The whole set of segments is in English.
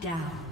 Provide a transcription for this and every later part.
Down.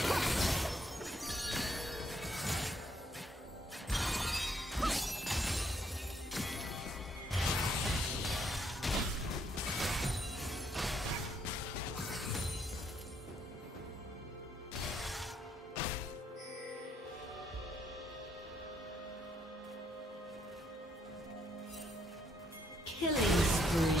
Killing spree.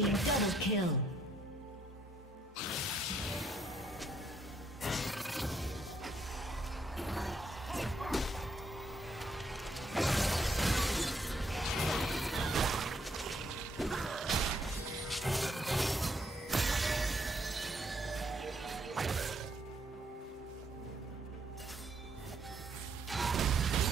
Team double kill.